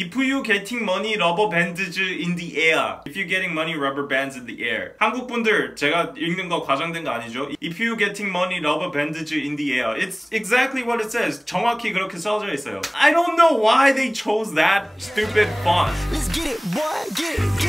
If you getting money rubber bands in the air. If you getting money rubber bands in the air. 한국 분들 제가 읽는 거 과장된 거 아니죠? If you getting money rubber bands in the air. It's exactly what it says. 정확히 그렇게 써져 있어요. I don't know why they chose that stupid font. Let's get it, boy. Get it, get it, get it. 둘, 셋.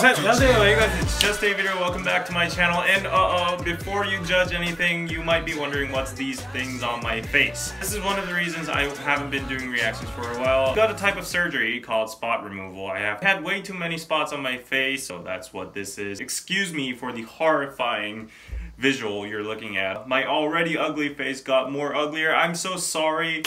안녕하세요. Hey guys, it's just a video. Welcome back to my channel. And uh, uh, before you judge anything, you might be wondering what's these things on my face. This is one of the reasons I haven't been doing reactions for a while. I've got a type of surgery called spot removal. I have had way too many spots on my face, so that's what this is. Excuse me for the horrifying visual you're looking at. My already ugly face got more uglier. I'm so sorry.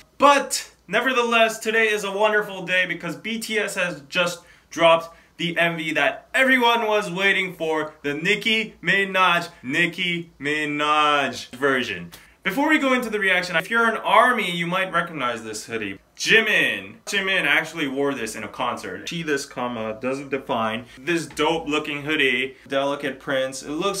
But nevertheless, today is a wonderful day because BTS has just dropped the MV that everyone was waiting for, the Nicki Minaj, Nicki Minaj version. Before we go into the reaction, if you're an ARMY, you might recognize this hoodie. Jimin. Jimin actually wore this in a concert. See this comma doesn't define. This dope looking hoodie, delicate prints. It looks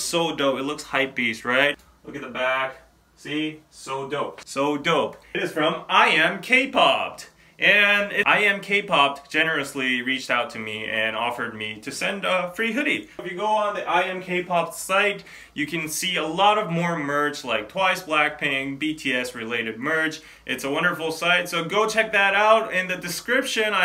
so dope. It looks hype beast, right? Look at the back. See? So dope. So dope. It is from I Am K-Popped. And it, I Am K-Popped generously reached out to me and offered me to send a free hoodie. If you go on the I Am K-Popped site, you can see a lot of more merch like Twice, Blackpink, BTS related merch. It's a wonderful site, so go check that out. In the description, I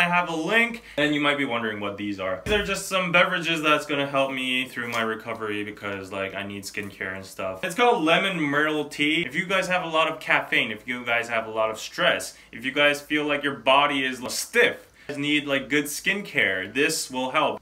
have a link. And you might be wondering what these are. These are just some beverages that's gonna help me through my recovery because like I need skincare and stuff. It's called Lemon Myrtle Tea. If you guys have a lot of caffeine, if you guys have a lot of stress, if you guys feel like your body is stiff, need like good skincare, this will help.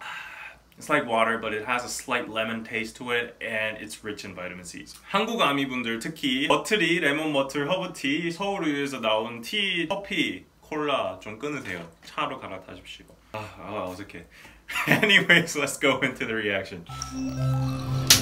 It's like water, but it has a slight lemon taste to it, and it's rich in vitamin C's. 한국 아미분들 특히 버틀이 레몬 버틀 허브티, 서울우유에서 나온 티, 커피, 콜라 좀 끊으세요. 차로 갈아타십시오. 아, 아 어색해. Anyways, let's go into the reaction.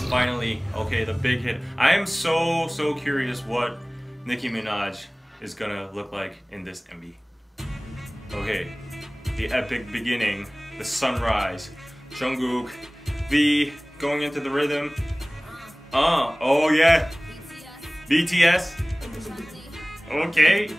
Finally, okay, the big hit. I am so, so curious what Nicki Minaj is gonna look like in this MV. Okay, the epic beginning, the sunrise, Jungkook, V going into the rhythm. Uh, oh yeah, BTS. Okay.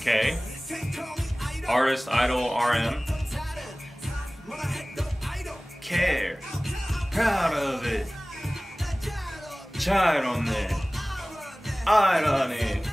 Okay. Artist, idol, RM. Care. Proud of it. Child on it. It.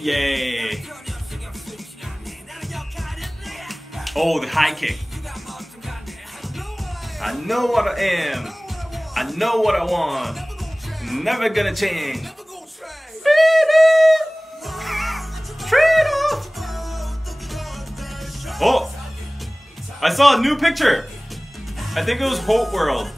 Yay. Oh, the high kick. I know what I am. I know what I want. Never gonna change. Oh! I saw a new picture! I think it was Hope World.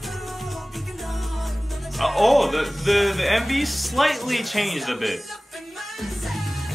Uh, oh, the, the, the MV slightly changed a bit.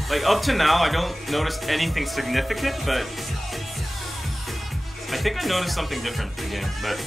Like, up to now, I don't notice anything significant, but I think I noticed something different again, but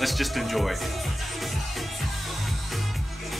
let's just enjoy.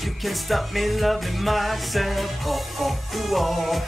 You can stop me loving myself. Oh oh ooh oh.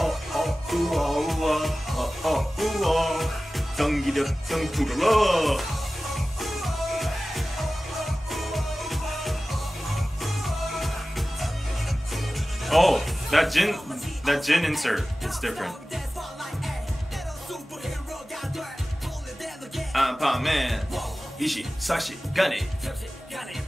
Oh oh ooh oh oh oh ooh oh. 당기려 당구르러. Oh, that gin, that gin insert, it's different. Anpanman, Ishi, Sashi.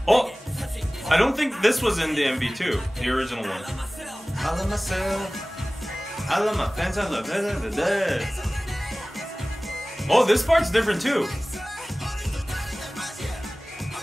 Oh, I don't think this was in the MV too, the original one. I love myself. I love my fans. I love. Oh, this part's different too.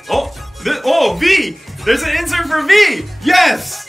Oh, this, oh V. There's an insert for V. Yes,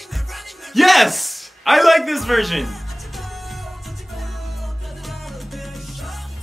yes. I like this version.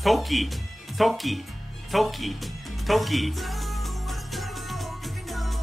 Toki, Toki, Toki, Toki.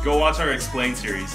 Go watch our Explain series.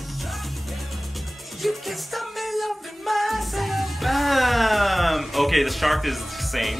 You can stop me loving myself. Bam! Okay, the shark is the same.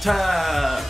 Ta.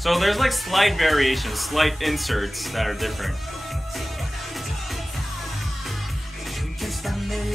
So there's like slight variations, slight inserts that are different.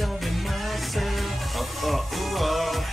loving myself. Oh, oh.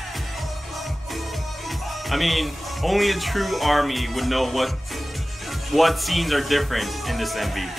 I mean, only a true army would know what what scenes are different in this MV.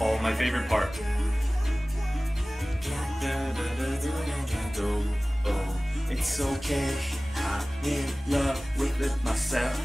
All my favorite part. It's okay. I'm in love with myself.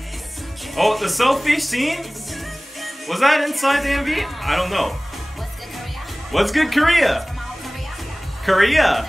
Oh, the selfie scene? Was that inside the MV? I don't know. What's good, Korea? Korea.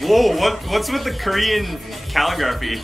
Whoa, what what's with the Korean calligraphy?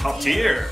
Top tier.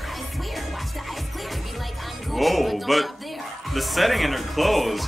Whoa, but the setting in her clothes.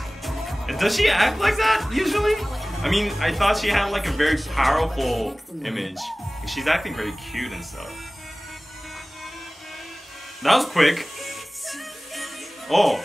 Does she act like that usually? I mean, I thought she had like a very powerful image. She's acting very cute and stuff. That was quick. Oh.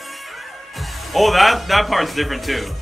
Oh, that, that part's different too.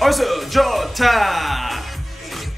Also, Jota!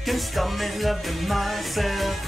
Can stop loving myself.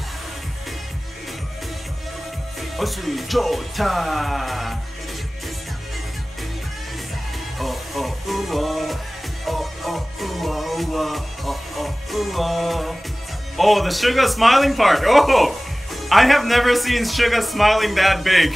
Also, Jota! Oh, oh, ooh, oh. Oh, oh, ooh, oh oh. Oh, oh, the Suga smiling part. Oh, I have never seen Suga smiling that big.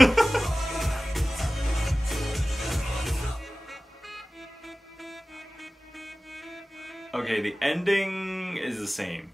okay, the ending is the same.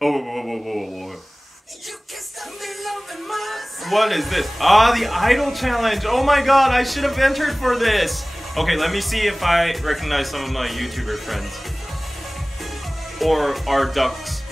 Oh, whoa, whoa, whoa, whoa, whoa. You can stop me loving myself. What is this? Ah, the idol challenge. Oh my god, I should have entered for this. Okay, let me see if I recognize some of my YouTuber friends. Or our ducks.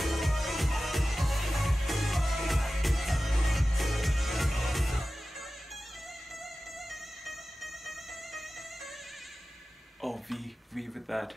Oh, V, V with that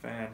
fan.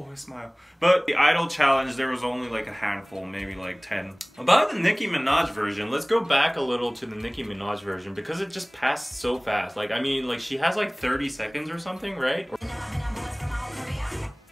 Oh, a smile. But the Idol challenge, there was only like a handful, maybe like 10. About the Nicki Minaj version, let's go back a little to the Nicki Minaj version because it just passed so fast. Like, I mean, like she has like 30 seconds or something, right? Or-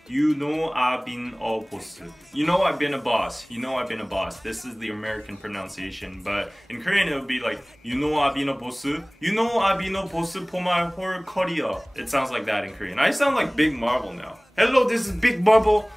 you know I've been a boss. You know I've been a boss. You know I've been a boss. This is the American pronunciation, but in Korean it would be like you know I've been a boss. You know I've been a boss for my whole career. It sounds like that in Korean. I sound like Big Marble now. Hello, this is Big Bubble.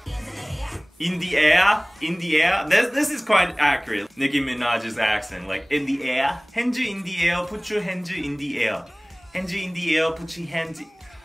In the air, in the air. This this is quite accurate. Nicki Minaj's accent, like in the air. Hands in the air, put your hands in the air. Hands in the air, put your hands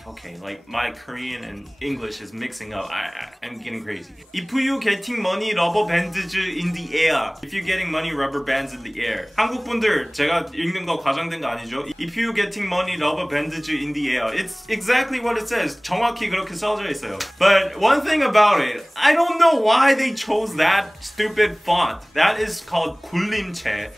Okay, like my Korean and English is mixing up. I, I I'm getting crazy. If you getting money rubber bands in the air. If you getting money rubber bands in the air. 한국 분들 제가 읽는 거 과장된 거 아니죠? If you getting money rubber bands in the air. It's exactly what it says. 정확히 그렇게 써져 있어요. But one thing about it, I don't know why they chose that stupid font. That is called Kulimche,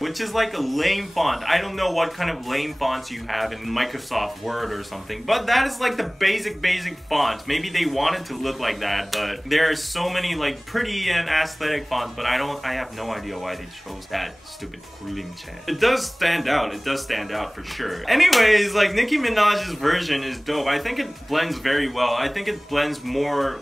which is like a lame font. I don't know what kind of lame fonts you have in Microsoft Word or something, but that is like the basic, basic font. Maybe they wanted to look like that, but there are so many like pretty and aesthetic fonts, but I don't, I have no idea why they chose that stupid Kulimche. It does stand out. It does stand out for sure. Anyways, like Nicki Minaj's version is dope. I think it blends very well. I think it blends more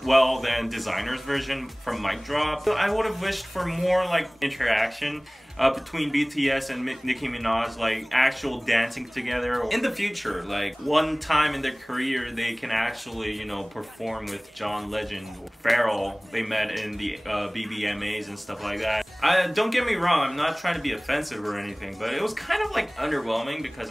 well than Desiigner's version from Mic Drop. So I would have wished for more like interaction uh, between BTS and Nicki Minaj, like actual dancing together. In the future, like one time in their career, they can actually, you know, perform with John Legend, or Pharrell. They met in the uh, BBMAs and stuff like that. I, don't get me wrong, I'm not trying to be offensive or anything, but it was kind of like underwhelming because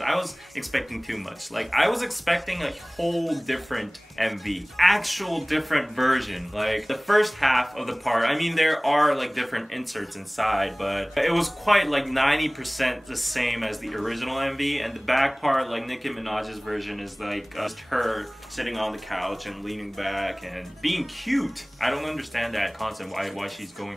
I was expecting too much. Like I was expecting a whole different MV, actual different version. Like the first half of the part, I mean, there are like different inserts inside, but it was quite like 90% the same as the original MV. And the back part, like Nicki Minaj's version, is like just her sitting on the couch and leaning back and being cute. I don't understand that concept, why, why she's going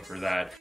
for that.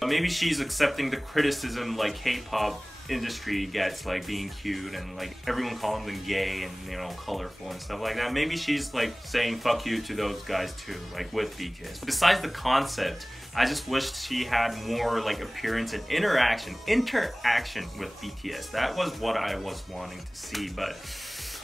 Maybe she's accepting the criticism like K-pop industry gets like being cute and like everyone calling them gay and you know colorful and stuff like that. Maybe she's like saying fuck you to those guys too, like with BTS. Besides the concept, I just wished she had more like appearance and interaction, interaction with BTS. That was what I was wanting to see, but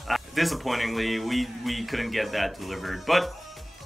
uh, disappointingly, we we couldn't get that delivered. But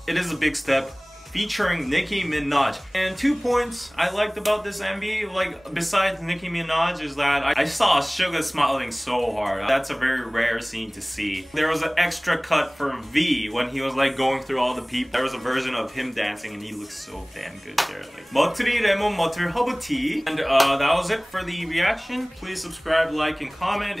it is a big step featuring Nicki Minaj. And two points I liked about this MV, like besides Nicki Minaj, is that I, saw Suga smiling so hard. That's a very rare scene to see. There was an extra cut for V when he was like going through all the people. There was a version of him dancing and he looks so damn good there. Like Mutri Lemon Mutter Hubble Tea. And uh, that was it for the reaction. Please subscribe, like, and comment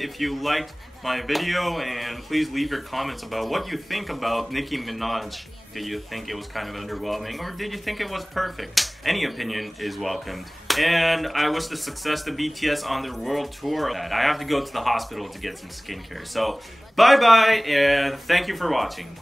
if you liked my video and please leave your comments about what you think about Nicki Minaj. Did you think it was kind of underwhelming or did you think it was perfect? Any opinion is welcomed. And I wish the success to BTS on their world tour. I have to go to the hospital to get some skincare. So bye bye and thank you for watching.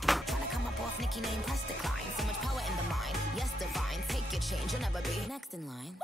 Next in line.